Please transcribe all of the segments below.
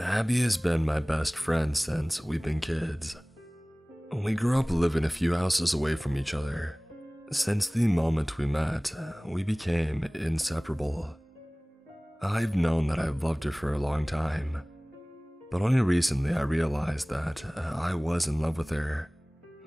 Abby has been my best friend since we've been kids. We grew up living a few houses away from each other. Since the moment we met, we became inseparable. I've known that I've loved her for a long time, but only recently I realized that uh, I was in love with her.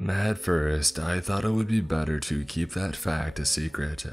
At first, I thought it would be better to keep that fact a secret.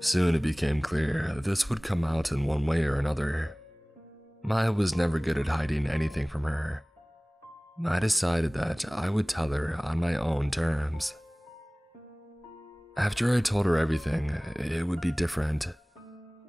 Soon it became clear this would come out in one way or another. I was never good at hiding anything from her. I decided that I would tell her on my own terms. After I told her everything, it would be different.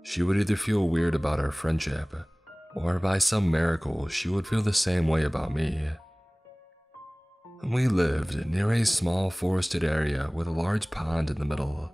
She would either feel weird about our friendship, or by some miracle, she would feel the same way about me. We lived near a small forested area with a large pond in the middle.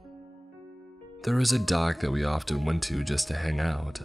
There was a dock that we often went to just to hang out,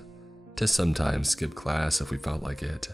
to sometimes skip class if we felt like it.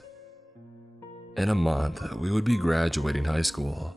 In a month, we would be graduating high school,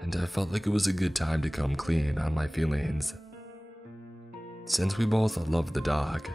and I felt like it was a good time to come clean on my feelings. Since we both loved the dog,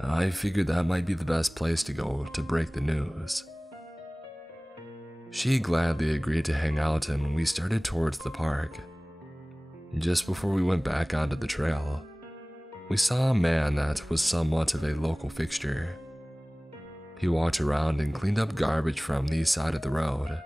I figured that might be the best place to go to break the news. She gladly agreed to hang out and we started towards the park. Just before we went back onto the trail, we saw a man that was somewhat of a local fixture. He walked around and cleaned up garbage from the side of the road.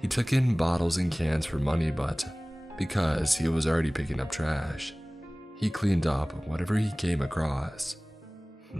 He took in bottles and cans for money, but because he was already picking up trash, he cleaned up whatever he came across.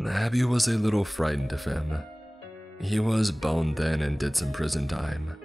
Abby was a little frightened of him. He was bone thin and did some prison time.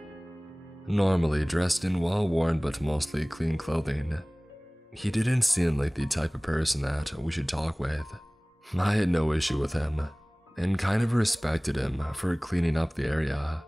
Normally dressed in well worn but mostly clean clothing, he didn't seem like the type of person that we should talk with. I had no issue with him, and kind of respected him for cleaning up the area.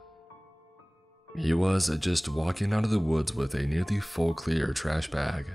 He was just walking out of the woods with a nearly full clear trash bag.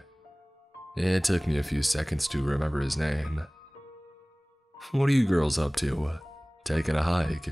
It took me a few seconds to remember his name. What are you girls up to? Taking a hike?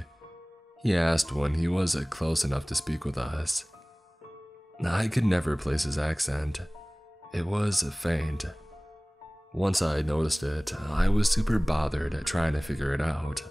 He asked when he was close enough to speak with us. I could never place his accent. It was faint. Once I noticed it, I was super bothered at trying to figure it out.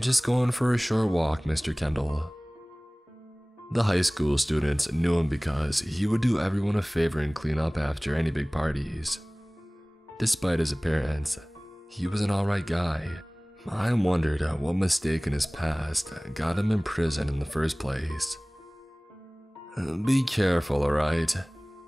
Just going for a short walk, Mr. Kendall. The high school students knew him because he would do everyone a favor and clean up after any big parties. Despite his appearance, he was an alright guy. I wondered what mistake in his past got him in prison in the first place. Be careful, alright?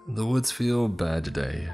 The woods feel bad today.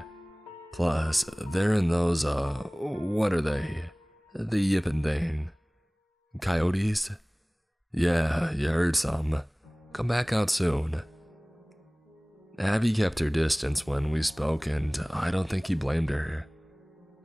Plus, they're in those, uh, what are they? The yippin' thing. Coyotes? Yeah, you heard some. Come back out soon. Abby kept her distance when we spoke, and I don't think he blamed her.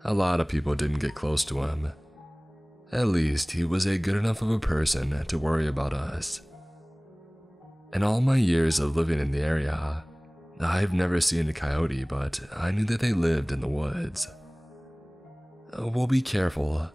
A lot of people didn't get close to him. At least, he was a good enough of a person to worry about us. In all my years of living in the area, I've never seen a coyote, but I knew that they lived in the woods. Uh, we'll be careful.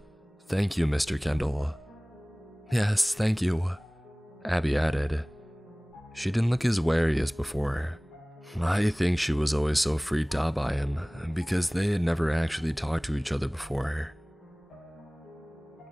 Thank you, Mr. Kendall. Yes, thank you, Abby added. She didn't look as wary as before. I think she was always so freaked out by him because they had never actually talked to each other before.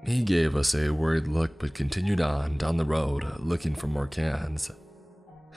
He gave us a worried look but continued on down the road looking for more cans.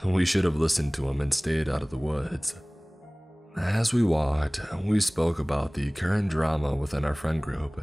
We should have listened to him and stayed out of the woods. As we walked, we spoke about the current drama within our friend group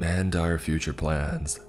and our future plans.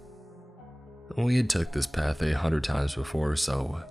We had took this path a hundred times before, so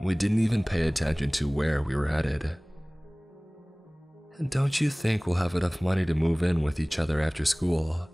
we didn't even pay attention to where we were headed. And don't you think we'll have enough money to move in with each other after school?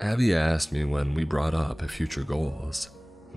Abby asked me when we brought up future goals.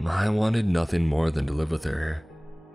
I wanted nothing more than to live with her,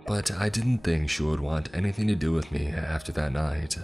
but I didn't think she would want anything to do with me after that night.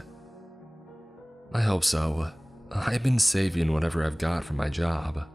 I hope so. I've been saving whatever I've got from my job,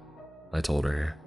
I told her.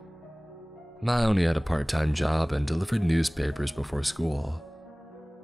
I only had a part-time job and delivered newspapers before school.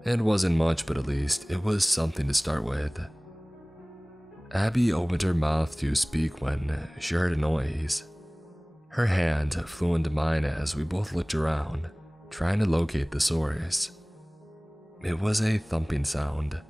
It wasn't much, but at least it was something to start with. Abby opened her mouth to speak when she heard a noise. Her hand flew into mine as we both looked around, trying to locate the source. It was a thumping sound,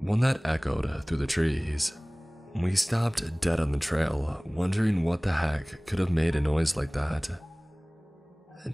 one that echoed through the trees. We stopped dead on the trail, wondering what the heck could have made a noise like that.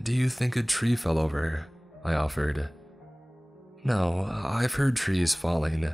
Do you think a tree fell over? I offered. No, I've heard trees falling.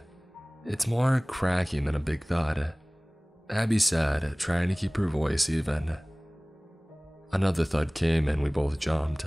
It's more cracking than a big thud. Abby said, trying to keep her voice even. Another thud came and we both jumped.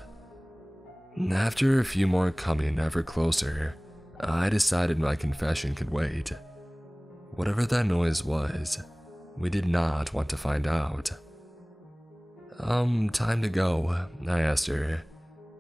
After a few more coming ever closer, I decided my confession could wait. Whatever that noise was, we did not want to find out. Um, time to go, I asked her,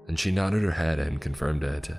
and she nodded her head and confirmed it.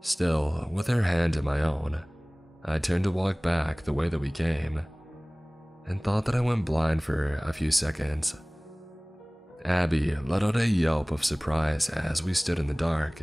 Still, with her hand in my own, I turned to walk back the way that we came, and thought that I went blind for a few seconds. Abby let out a yelp of surprise as we stood in the dark.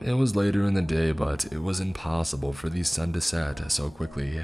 It was later in the day, but it was impossible for the sun to set so quickly.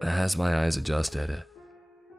As my eyes adjusted,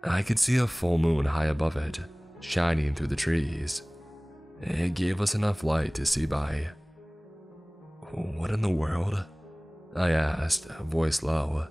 I could see a full moon high above it, shining through the trees. It gave us enough light to see by. What in the world? I asked, voice low.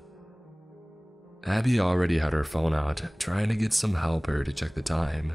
Abby already had her phone out, trying to get some helper to check the time,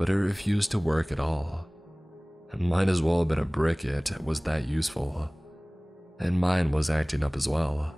but it refused to work at all. Might as well have been a brick, it was that useful. And mine was acting up as well.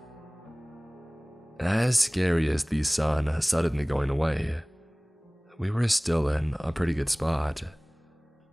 As scary as the sun suddenly going away, we were still in a pretty good spot.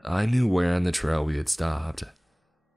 I knew where on the trail we had stopped.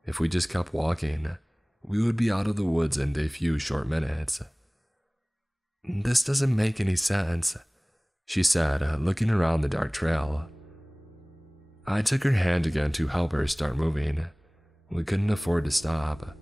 If we just kept walking, we would be out of the woods in a few short minutes. This doesn't make any sense, she said, looking around the dark trail. I took her hand again to help her start moving. We couldn't afford to stop.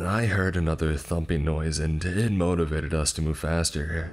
I heard another thumping noise and it motivated us to move faster.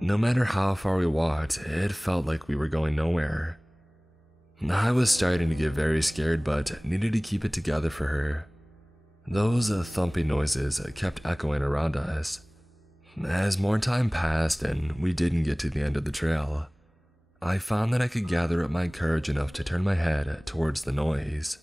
No matter how far we walked, it felt like we were going nowhere. I was starting to get very scared but needed to keep it together for her. Those uh, thumping noises kept echoing around us. As more time passed and we didn't get to the end of the trail, I found that I could gather up my courage enough to turn my head towards the noise.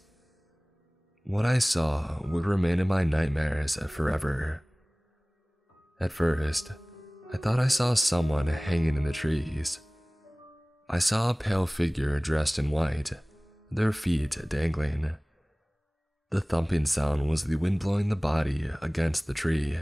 What I saw would remain in my nightmares forever. At first, I thought I saw someone hanging in the trees. I saw a pale figure dressed in white, their feet dangling. The thumping sound was the wind blowing the body against the tree.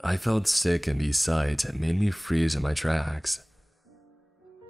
I felt sick and the sight made me freeze in my tracks.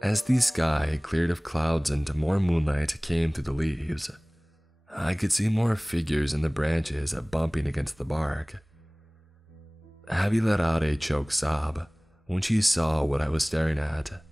As the sky cleared of clouds and more moonlight came through the leaves, I could see more figures in the branches bumping against the bark. Abby let out a choked sob when she saw what I was staring at.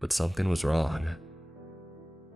But something was wrong.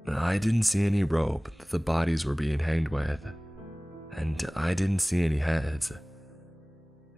I didn't see any rope that the bodies were being hanged with, and I didn't see any heads.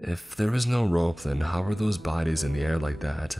If there was no rope, then how were those bodies in the air like that?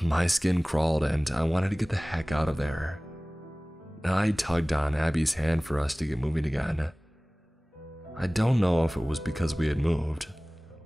My skin crawled and I wanted to get the heck out of there. I tugged on Abby's hand for us to get moving again. I don't know if it was because we had moved,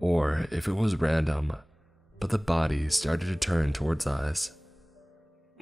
or if it was random, but the bodies started to turn towards us.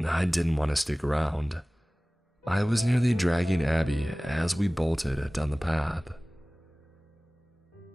I didn't want to stick around. I was nearly dragging Abby as we bolted down the path.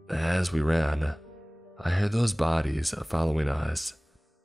As we ran, I heard those bodies following us.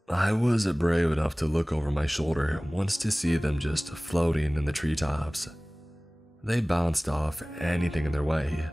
I was brave enough to look over my shoulder once to see them just floating in the treetops. They bounced off anything in their way,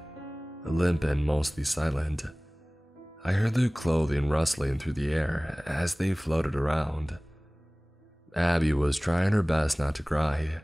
limp and mostly silent. I heard their clothing rustling through the air as they floated around. Abby was trying her best not to cry.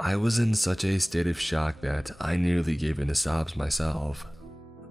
I was in such a state of shock that I nearly gave in to sobs myself.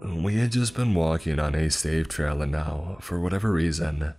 We had just been walking on a safe trail and now, for whatever reason,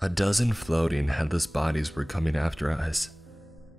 a dozen floating headless bodies were coming after us.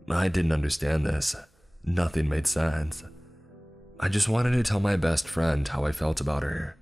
I didn't understand this. Nothing made sense. I just wanted to tell my best friend how I felt about her.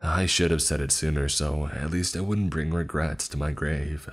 I should have said it sooner so at least I wouldn't bring regrets to my grave.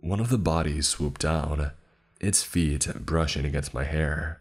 One of the bodies swooped down, its feet brushing against my hair.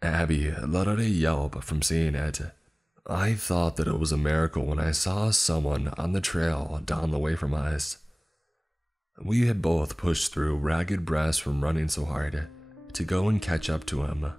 Abby let out a yelp from seeing it. I thought that it was a miracle when I saw someone on the trail down the way from us. We had both pushed through ragged breaths from running so hard to go and catch up to him,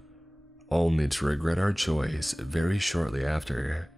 only to regret our choice very shortly after.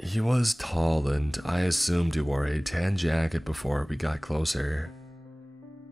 He was tall and I assumed he wore a tan jacket before we got closer.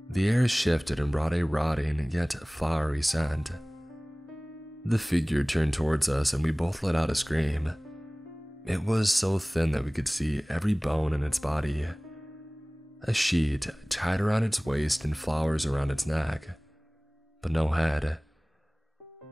The air shifted and brought a rotting yet flowery scent. The figure turned towards us and we both let out a scream. It was so thin that we could see every bone in its body. A sheet tied around its waist and flowers around its neck, but no head.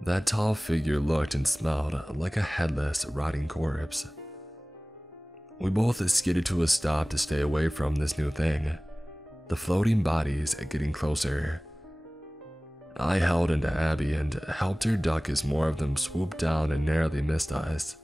That tall figure looked and smelled like a headless, rotting corpse. We both skidded to a stop to stay away from this new thing, the floating bodies getting closer. I held into Abby and helped her duck as more of them swooped down and narrowly missed us.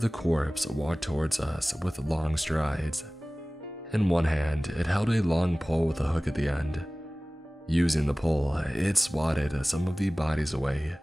The corpse walked towards us with long strides. In one hand, it held a long pole with a hook at the end. Using the pole, it swatted some of the bodies away.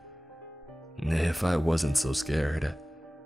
If I wasn't so scared,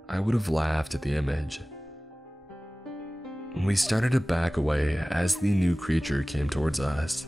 I would have laughed at the image. We started to back away as the new creature came towards us.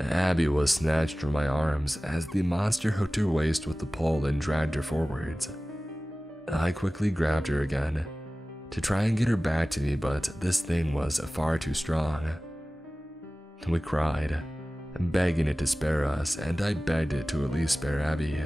Abby was snatched from my arms as the monster hooked her waist with the pole and dragged her forwards. I quickly grabbed her again to try and get her back to me, but this thing was far too strong. We cried, begging it to spare us, and I begged it to at least spare Abby.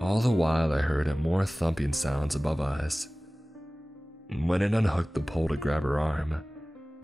All the while, I heard more thumping sounds above us. When it unhooked the pole to grab her arm,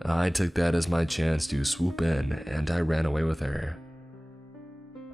I took that as my chance to swoop in and I ran away with her.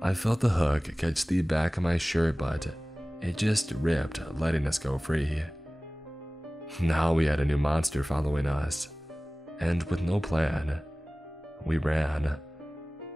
I felt the hook catch the back of my shirt, but it just ripped, letting us go free. Now we had a new monster following us, and with no plan, we ran.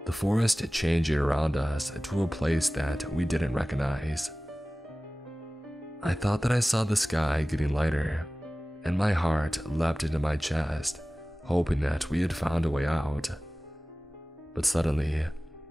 The forest changing around us to a place that we didn't recognize. I thought that I saw the sky getting lighter, and my heart leapt into my chest, hoping that we had found a way out. But suddenly,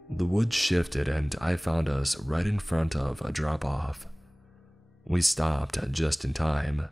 the woods shifted and I found us right in front of a drop off. We stopped just in time,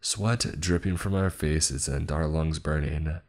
sweat dripping from our faces and our lungs burning.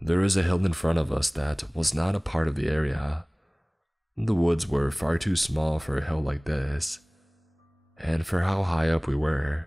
There was a hill in front of us that was not a part of the area. The woods were far too small for a hill like this, and for how high up we were,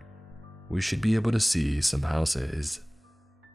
we should be able to see some houses.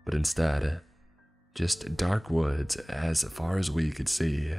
But instead, just dark woods as far as we could see.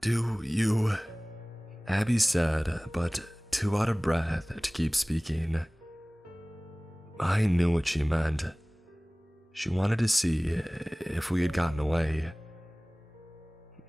Do you? Abby said, but too out of breath to keep speaking. I knew what she meant. She wanted to see if we had gotten away.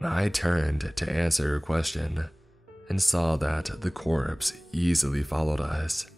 I turned to answer her question and saw that the corpse easily followed us.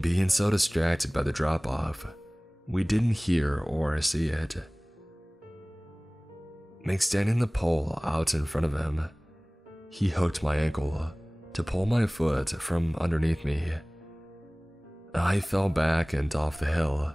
Being so distracted by the drop off, we didn't hear or see it. Extending the pole out in front of him, he hooked my ankle to pull my foot from underneath me. I fell back and off the hill,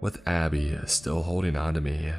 with Abby still holding onto me.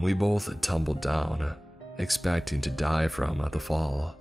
We both tumbled down, expecting to die from the fall.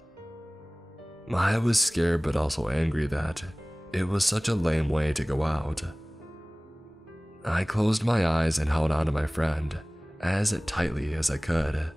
I was scared but also angry that it was such a lame way to go out. I closed my eyes and held on to my friend as tightly as I could.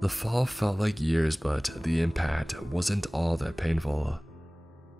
The fall felt like years, but the impact wasn't all that painful.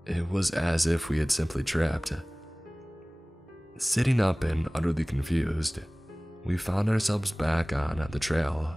It was as if we had simply tripped. Sitting up and utterly confused, we found ourselves back on the trail,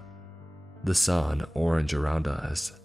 the sun orange around us.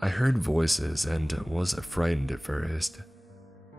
I heard voices and was frightened at first,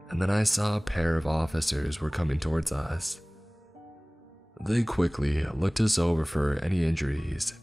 and then I saw a pair of officers were coming towards us. They quickly looked us over for any injuries,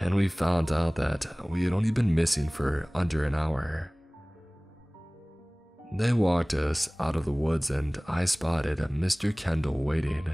and we found out that we had only been missing for under an hour. They walked us out of the woods, and I spotted Mr. Kendall waiting.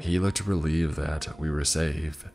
He looked relieved that we were safe.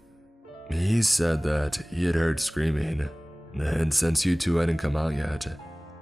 He said that he had heard screaming, and since you two hadn't come out yet,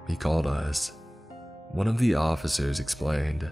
he called us. One of the officers explained.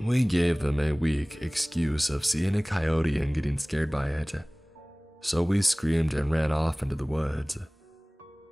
We gave them a weak excuse of seeing a coyote and getting scared by it, so we screamed and ran off into the woods.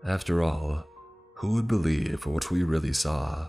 After all, who would believe what we really saw?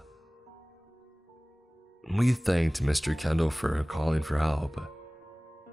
We thanked Mr. Kendall for calling for help,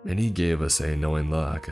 and he gave us a knowing look,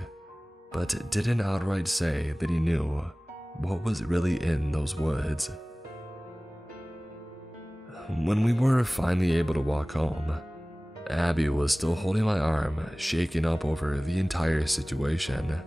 but didn't outright say that he knew what was really in those woods. When we were finally able to walk home, Abby was still holding my arm, shaken up over the entire situation.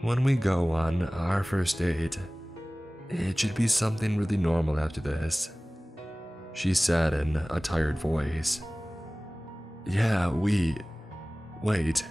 When we go on our first date, it should be something really normal after this, she said in a tired voice. Yeah, we. Wait,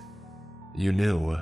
you knew.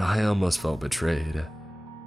I almost felt betrayed,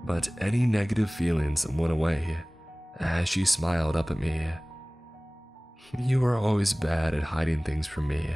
but any negative feelings went away as she smiled up at me. You were always bad at hiding things from me,